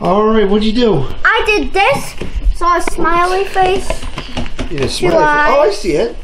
All right, what'd you do? I did this. Saw a smiley face. Yeah, smiley face. Oh, I see it.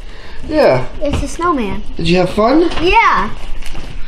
Yeah. It's a snowman. Did you have fun? Yeah.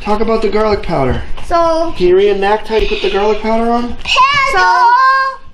Talk about the garlic powder. So, Can you reenact how you put the garlic powder on? so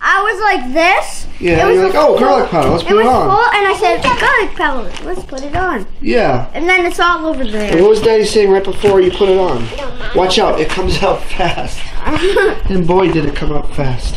I was like this. Yeah, It was you're like, oh, garlic powder, let's It put was it on. full, and I said, garlic powder. Let's put it on. Yeah. And then it's all over And there. what was Daddy saying right before you put it on? Watch out, it comes out fast. And boy, did it come out fast.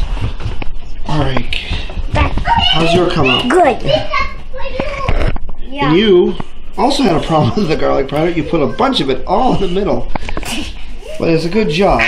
All right. How's your come out? Good. Yeah. And you also had a problem with the garlic powder. You put a bunch of it all in the middle. But it's a good job.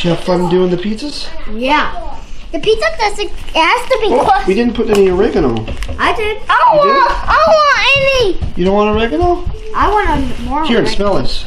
Did you have fun doing the pizzas? Yeah. The pizza doesn't. It has to be. Oh, we didn't put any oregano. I did. I You did? want. I want any. You don't want oregano? I want a more. Here, oregano. smell this.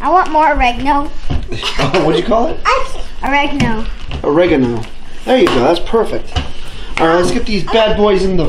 I want more oregano. Oh, what'd you call it? Oregano. Oregano. There you go. That's perfect. All right, let's get these bad boys in the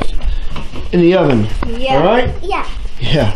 in the oven. Yeah. All right. Yeah. Yeah.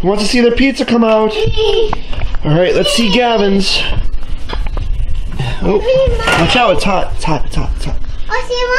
Who wants to see their pizza come out? All right, let's see Gavin's. Oh, watch out! It's hot. It's hot. It's hot. It's hot.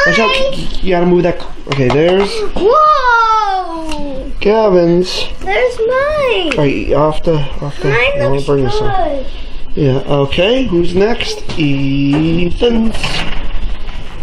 Watch out! You gotta move that. Okay, there's Whoa! Gavin's. There's mine. All right, off the off the. Mine I looks bring this up. Yeah. Okay. Who's next? Ethan's.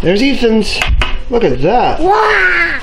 There's Ethan's. Look at that. Wow!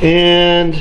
And.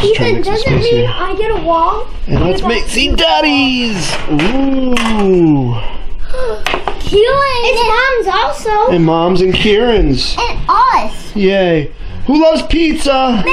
Just Ethan, does it mean here. I get a wall? And let's make see daddies. Ooh. Keelan. It's mom's also. And moms and Kieran's. And us. Yay. Who loves pizza? Me.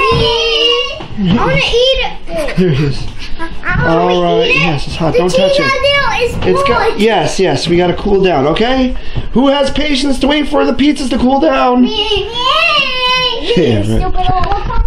I want to eat it. There it is. I All want to right. eat it. Yes, it's hot. The Don't touch cheese it. on there is It's got yes, yes. We gotta cool down. Okay. Who has patience to wait for the pizzas to cool down? Me. Yay. Yeah, right.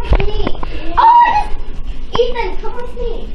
Ethan, come with me.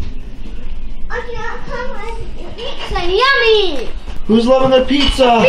Okay, I'll come with me. So yummy. Who's loving their pizza? Me.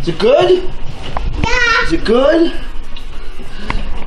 Is it good? Yeah. Is it good?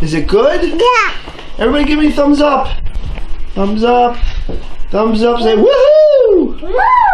Is it good? Yeah. Everybody, give me thumbs up. Thumbs up. Thumbs up. Say woohoo! Woo!